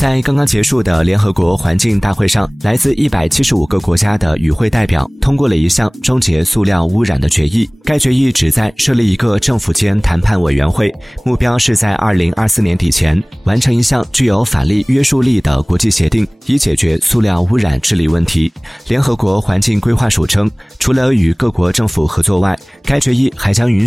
在刚刚结束的联合国环境大会上，来自一百七十五个国家的与会代表通过了一项终结塑料污染的决议。该决议旨在设立一个政府间谈判委员会，目标是在二零二四年底前完成一项具有法律约束力的国际协定，以解决塑料污染治理问题。联合国环境规划署称，除了与各国政府合作外，该决议还将允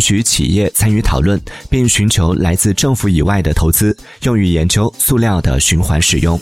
许企业参与讨论，并寻求来自政府以外的投资，用于研究塑料的循环使用。